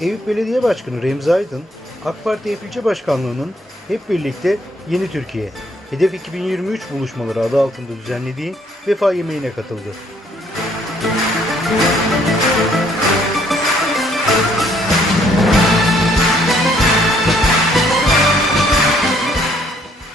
Eyüp Belediye Başkanı Remzi Aydın, AK Parti Eyüp Başkanlığı'nın hep birlikte Yeni Türkiye, Hedef 2023 buluşmaları adı altında düzenlediği vefa yemeğine katıldı.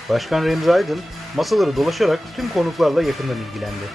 Başkan Remzi Aydın masaları dolaşarak tüm konuklarla yakından ilgilendi.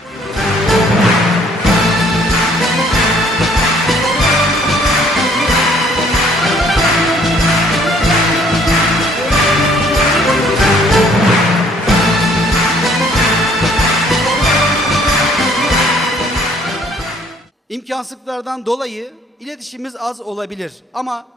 İmkansızlıklardan dolayı iletişimimiz az olabilir ama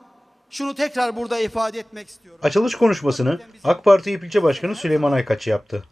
şunu tekrar burada ifade etmek istiyorum. Açılış konuşmasını AK Parti İlçe Başkanı Süleyman Aykaç yaptı.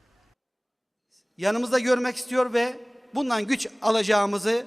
Yanımızda görmek istiyor ve bundan güç alacağımızı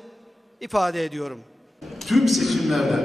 ifade ediyorum. tüm seçimlerden,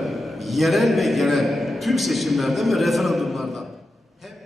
yerel ve genel tüm seçimlerden ve referandumlardan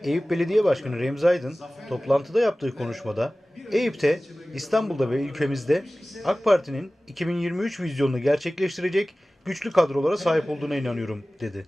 Eyüp Belediye Başkanı Remzi Aydın toplantıda yaptığı konuşmada Eyüp'te, İstanbul'da ve ülkemizde AK Parti'nin 2023 vizyonunu gerçekleştirecek güçlü kadrolara sahip olduğuna inanıyorum dedi.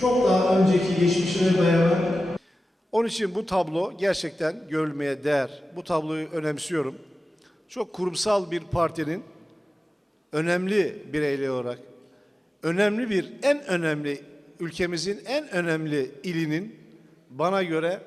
çok daha önceki geçmişine dayanan Onun için bu tablo gerçekten görülmeye değer. Bu tabloyu önemsiyorum. Çok kurumsal bir partinin önemli bireyli olarak önemli bir en önemli ülkemizin en önemli ilinin bana göre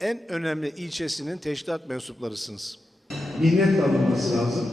en önemli ilçesinin teşkilat mensuplarısınız. minnet alınması lazım.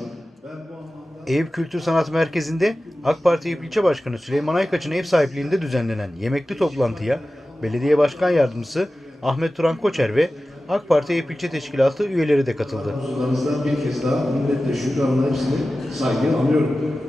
Eyüp Kültür Sanat Merkezi'nde AK Parti Eyüp İlçe Başkanı Süleyman Aykaç'ın ev sahipliğinde düzenlenen yemekli toplantıya Belediye Başkan Yardımcısı Ahmet Turan Koçer ve AK Parti Eyüp İlçe Teşkilatı üyeleri de katıldı. Huzurlarınızdan bir kez daha minnetle şükranla hepsini saygıyla anıyorum.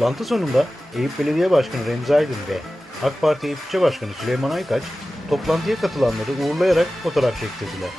Toplantı sonunda Eyüp Belediye Başkanı Remzi Aydın ve AK Parti Eyüp Başkanı Süleyman Aykaç toplantıya katılanları uğurlayarak fotoğraf çektirdiler.